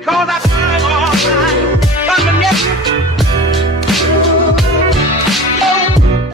because I tried all night.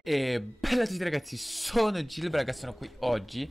E bella a tutti ragazzi, sono Gilbraga, sono qui oggi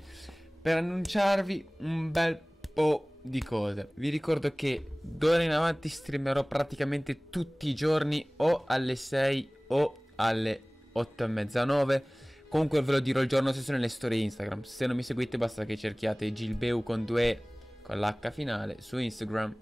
per annunciarvi un bel po' di cose. Vi ricordo che d'ora in avanti streamerò praticamente tutti i giorni o alle 6 o alle 8 e mezza 9. Comunque ve lo dirò il giorno stesso nelle storie Instagram. Se non mi seguite basta che cerchiate Gilbeu con 2 con l'H finale su Instagram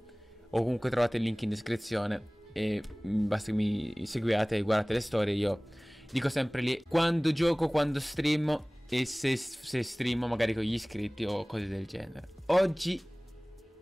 o comunque trovate il link in descrizione e basta che mi seguiate e guardate le storie. Io dico sempre lì quando gioco, quando streamo e se, se streamo magari con gli iscritti o cose del genere. Oggi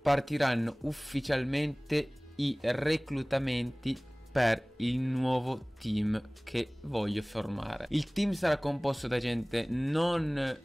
partiranno ufficialmente i reclutamenti per il nuovo team che voglio formare. Il team sarà composto da gente non,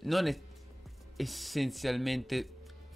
non essenzialmente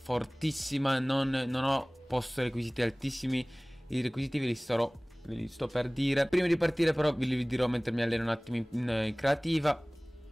fortissima, non, non ho posto requisiti altissimi, i requisiti ve li starò ve li sto per dire. Prima di partire però vi li dirò mentre mi alleno un attimo in, in, in creativa.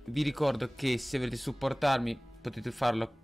Vi ricordo che se volete supportarmi potete farlo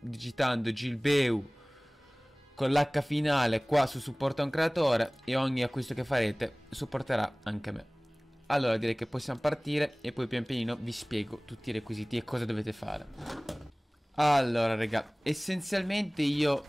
digitando Gilbeu con l'H finale qua su supporta un creatore e ogni acquisto che farete supporterà anche me. Allora direi che possiamo partire e poi pian pianino vi spiego tutti i requisiti e cosa dovete fare. Allora raga, essenzialmente io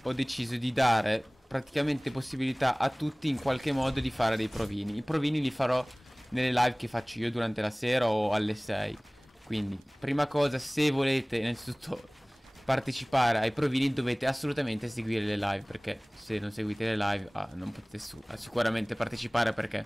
ho deciso di dare praticamente possibilità a tutti in qualche modo di fare dei provini. I provini li farò nelle live che faccio io durante la sera o alle 6. Quindi, prima cosa, se volete innanzitutto partecipare ai provini dovete assolutamente seguire le live perché se non seguite le live ah, non potete ah, sicuramente partecipare perché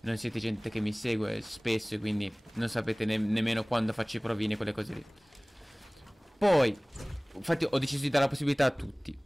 non siete gente che mi segue spesso e quindi non sapete ne nemmeno quando faccio i provini e quelle cose lì. Poi, infatti ho deciso di dare la possibilità a tutti.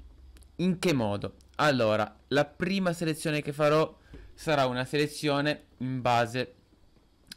In che modo? Allora, la prima selezione che farò sarà una selezione in base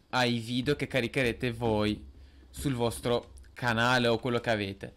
ai video che caricherete voi sul vostro canale o quello che avete.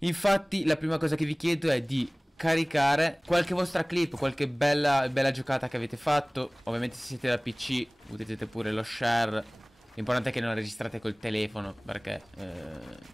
Infatti la prima cosa che vi chiedo è di caricare qualche vostra clip, qualche bella, bella giocata che avete fatto. Ovviamente se siete da PC utilizzate pure lo share. L'importante è che non registrate col telefono perché eh,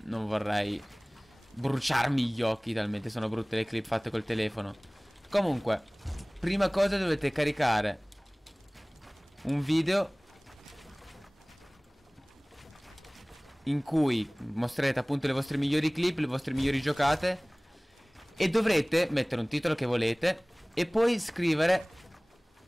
non vorrei bruciarmi gli occhi talmente sono brutte le clip fatte col telefono. Comunque, prima cosa dovete caricare un video in cui mostrerete appunto le vostre migliori clip, le vostre migliori giocate e dovrete mettere un titolo che volete e poi scrivere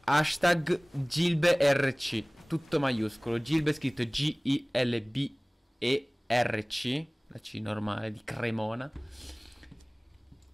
hashtag GilbeRC, tutto maiuscolo, Gilbe scritto G-I-L-B-E-R-C, la C normale di Cremona.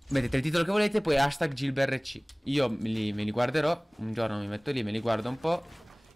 Mettete il titolo che volete, poi hashtag GilbeRC. Io me li, me li guarderò, un giorno mi metto lì, me li guardo un po'.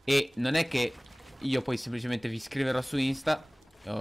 E non è che io poi semplicemente vi scriverò su Insta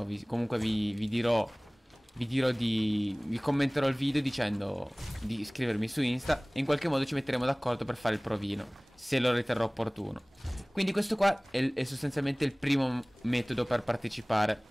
vi, comunque vi, vi, dirò Vi dirò di Vi commenterò il video dicendo Di iscrivermi su Insta E in qualche modo ci metteremo d'accordo per fare il provino Se lo riterrò opportuno. Quindi questo qua è, è sostanzialmente il primo metodo per partecipare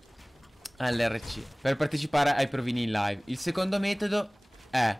all'RC Per partecipare ai provini in live. Il secondo metodo è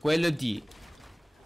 Quello di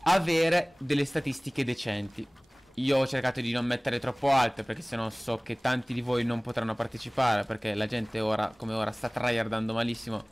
Avere delle statistiche decenti io ho cercato di non mettere troppo alte perché sennò so che tanti di voi non potranno partecipare perché la gente ora, come ora, sta tryhardando malissimo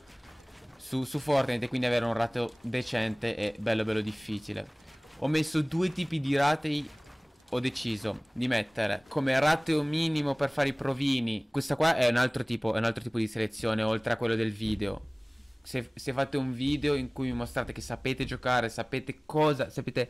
su, su Fortnite e quindi avere un rateo decente è bello bello difficile. Ho messo due tipi di ratei ho deciso di mettere come rateo minimo per fare i provini. Questa qua è un altro tipo, un altro tipo di selezione oltre a quello del video. Se, se, fate un video in cui mi mostrate che sapete giocare, sapete cosa, sapete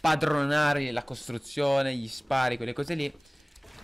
padronare la costruzione, gli spari, quelle cose lì,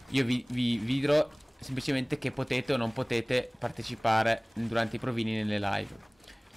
io vi, vi, vi dirò semplicemente che potete o non potete partecipare durante i provini nelle live.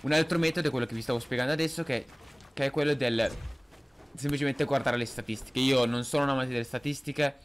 Un altro metodo è quello che vi stavo spiegando adesso, che, che è quello del semplicemente guardare le statistiche. Io non sono un amante delle statistiche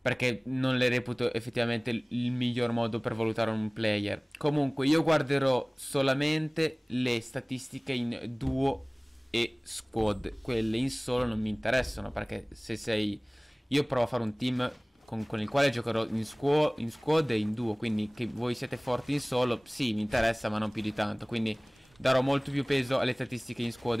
perché non le reputo effettivamente il miglior modo per valutare un player. Comunque io guarderò solamente le statistiche in duo e squad. Quelle in solo non mi interessano perché se sei... Io provo a fare un team con, con il quale giocherò in, squad, in squad e in duo. Quindi che voi siete forti in solo, sì, mi interessa ma non più di tanto. Quindi darò molto più peso alle statistiche in squad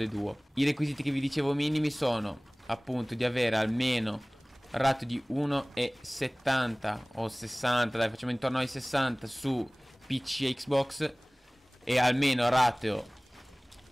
e duo. I requisiti che vi dicevo minimi sono appunto di avere almeno ratio di 1,70 o 60, dai facciamo intorno ai 60 su PC e Xbox e almeno ratio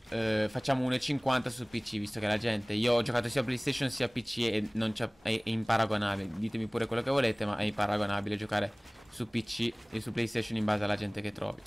eh, facciamo 1,50 su PC, visto che la gente, io ho giocato sia PlayStation sia PC e non c'è, è, è imparagonabile, ditemi pure quello che volete, ma è imparagonabile giocare su PC e su PlayStation in base alla gente che trovi.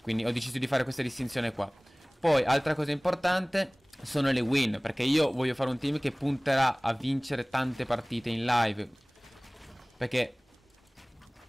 Quindi ho deciso di fare questa distinzione qua. Poi, altra cosa importante sono le win, perché io voglio fare un team che punterà a vincere tante partite in live. Perché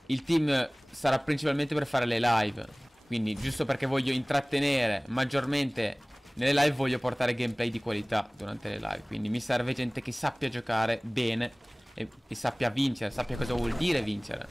il team sarà principalmente per fare le live. Quindi giusto perché voglio intrattenere maggiormente nelle live voglio portare gameplay di qualità durante le live. Quindi mi serve gente che sappia giocare bene e che sappia vincere, sappia cosa vuol dire vincere.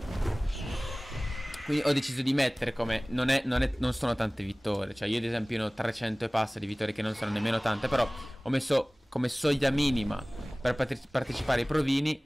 Quindi ho deciso di mettere come non, è, non, è, non sono tante vittorie. Cioè io ad esempio ne ho 300 e passa di vittorie che non sono nemmeno tante. Però ho messo come soglia minima per partecipare ai provini.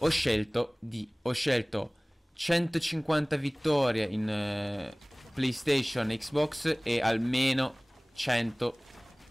Ho scelto di... Ho scelto 150 vittorie in eh, PlayStation Xbox e almeno 100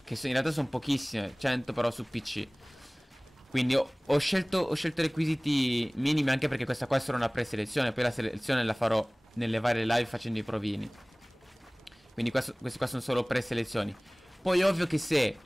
che in realtà sono pochissime, 100 però su PC. Quindi ho, ho, scelto, ho scelto requisiti minimi anche perché questa qua è solo una preselezione, poi la selezione la farò nelle varie live facendo i provini. Quindi questo, queste qua sono solo preselezioni. Poi ovvio che se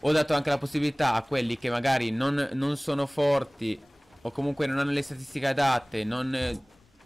ho dato anche la possibilità a quelli che magari non, non sono forti o comunque non hanno le statistiche adatte, non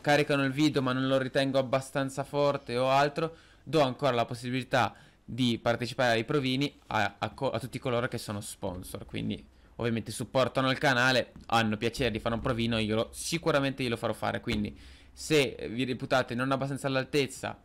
caricano il video ma non lo ritengo abbastanza forte o altro, do ancora la possibilità di partecipare ai provini a, a, a tutti coloro che sono sponsor. Quindi ovviamente supportano il canale, hanno piacere di fare un provino, io lo, sicuramente glielo farò fare. Quindi se vi reputate non abbastanza all'altezza,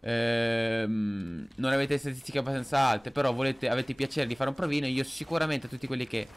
ehm, non avete statistiche abbastanza alte, però volete, avete piacere di fare un provino, io sicuramente a tutti quelli che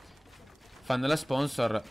fanno la sponsor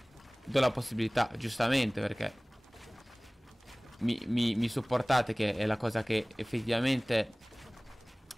do la possibilità, giustamente, perché mi, mi, mi supportate che è la cosa che effettivamente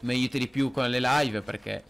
mi aiuta di più con le live, perché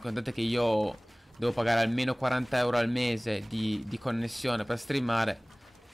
contate che io devo pagare almeno 40 euro al mese di, di connessione per streamare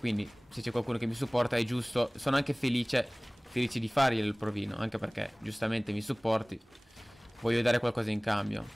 quindi se c'è qualcuno che mi supporta è giusto. Sono anche felice Felice di fargli il provino Anche perché giustamente mi supporti Voglio dare qualcosa in cambio.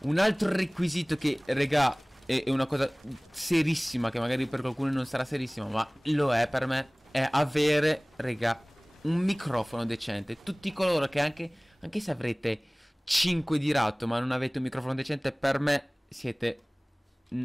Un altro requisito che regà è, è una cosa serissima Che magari per qualcuno non sarà serissima Ma lo è per me È avere regà un microfono decente Tutti coloro che anche Anche se avrete 5 di ratto Ma non avete un microfono decente Per me siete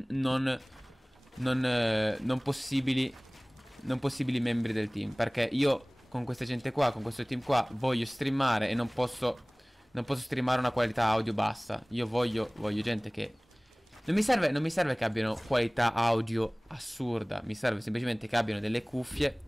non non, eh, non, possibili, non possibili membri del team. Perché io con questa gente qua, con questo team qua, voglio streamare e non posso, non posso streamare una qualità audio bassa. Io voglio, voglio gente che... Non mi, serve, non mi serve che abbiano qualità audio assurda, mi serve semplicemente che abbiano delle cuffie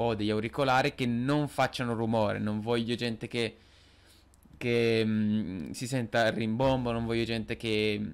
o degli auricolari che non facciano rumore. Non voglio gente che, che mh, mm, si senta il rimbombo, non voglio gente che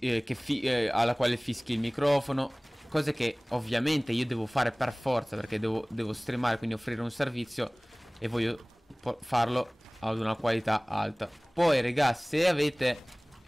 eh, eh, alla quale fischi il microfono. Cose che ovviamente io devo fare per forza perché devo, devo streamare, quindi offrire un servizio e voglio farlo ad una qualità alta. Poi, raga, se avete...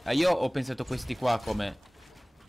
Eh, io ho pensato questi qua come...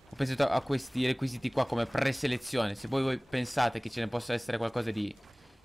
Ho pensato a questi requisiti qua come preselezione. Se poi voi pensate che ce ne possa essere qualcosa di,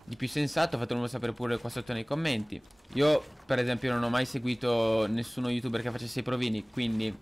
di più sensato, fatemelo sapere pure qua sotto nei commenti. Io, per esempio, non ho mai seguito nessuno youtuber che facesse i provini, quindi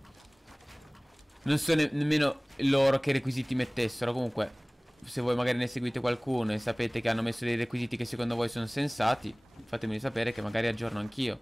non so ne nemmeno loro che requisiti mettessero Comunque se voi magari ne seguite qualcuno e sapete che hanno messo dei requisiti che secondo voi sono sensati Fatemeli sapere che magari aggiorno anch'io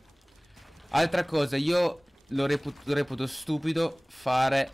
Altra cosa, io lo reputo, reputo stupido fare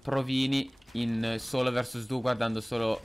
provini in solo versus duo guardando solo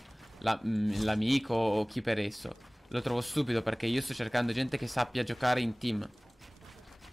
mm, l'amico la, o chi per esso. Lo trovo stupido perché io sto cercando gente che sappia giocare in team.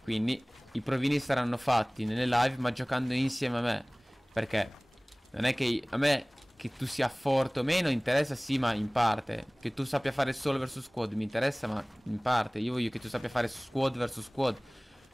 Quindi i provini saranno fatti nelle live ma giocando insieme a me. Perché non è che a me che tu sia forte o meno interessa sì ma in parte. Che tu sappia fare solo versus squad mi interessa ma in parte. Io voglio che tu sappia fare squad versus squad.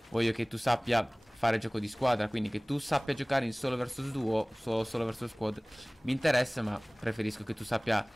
Voglio che tu sappia fare gioco di squadra Quindi che tu sappia giocare in solo versus duo Solo, solo versus squad Mi interessa ma preferisco che tu sappia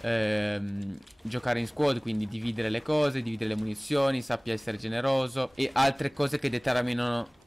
ehm, Giocare in squad Quindi dividere le cose, dividere le munizioni Sappia essere generoso E altre cose che determinano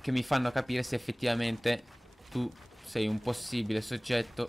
che mi fanno capire se effettivamente tu sei un possibile soggetto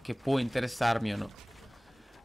che può interessarmi o no.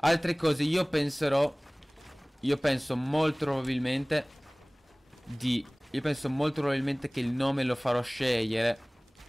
Altre cose, io penserò, io penso molto probabilmente di, io penso molto probabilmente che il nome lo farò scegliere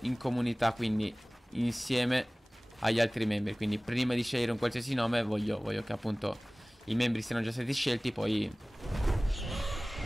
in comunità, quindi insieme agli altri membri. Quindi prima di scegliere un qualsiasi nome voglio, voglio che appunto i membri siano già stati scelti, poi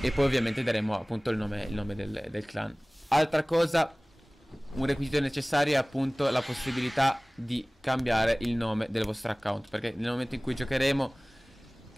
E poi ovviamente daremo appunto il nome, il nome del, del clan. Altra cosa, un requisito necessario è appunto la possibilità di cambiare il nome del vostro account. Perché nel momento in cui giocheremo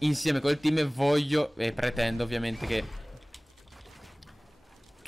insieme col team voglio e pretendo ovviamente che,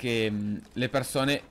che mh, le persone,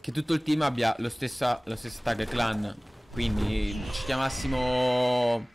che tutto il team abbia lo, stessa, lo stesso tag clan. Quindi ci chiamassimo,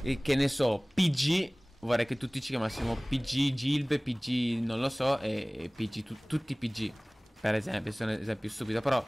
eh, che ne so, PG vorrei che tutti ci chiamassimo PG Gilbe, PG non lo so e PG, tu, tutti PG per esempio, sono un esempio stupido però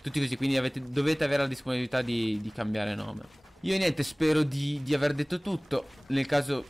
tutti così, quindi avete, dovete avere la disponibilità di, di cambiare nome. Io niente, spero di, di, aver detto tutto. Nel caso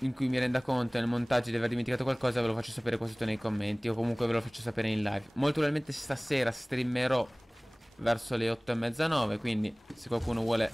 in cui mi renda conto nel montaggio di aver dimenticato qualcosa ve lo faccio sapere qua sotto nei commenti o comunque ve lo faccio sapere in live. Molto probabilmente stasera streamerò verso le 8 e mezza 9 quindi se qualcuno vuole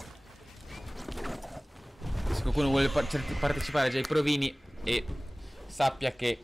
se qualcuno vuole partecipare già ai provini e sappia che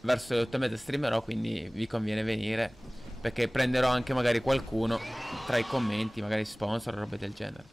verso le 8 e mezza streamerò quindi vi conviene venire perché prenderò anche magari qualcuno tra i commenti magari sponsor o robe del genere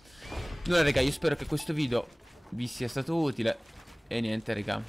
allora raga io spero che questo video vi sia stato utile e niente raga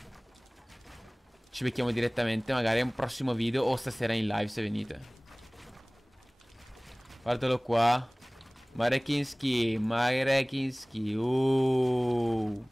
ci becchiamo direttamente magari a un prossimo video o stasera in live se venite guardalo qua Marekinski, Marekinski, uh.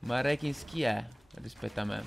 Marekinski è rispetto a me.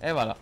E voilà.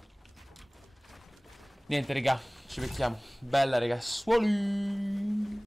Niente, raga, ci becchiamo. Bella, raga. Suoli.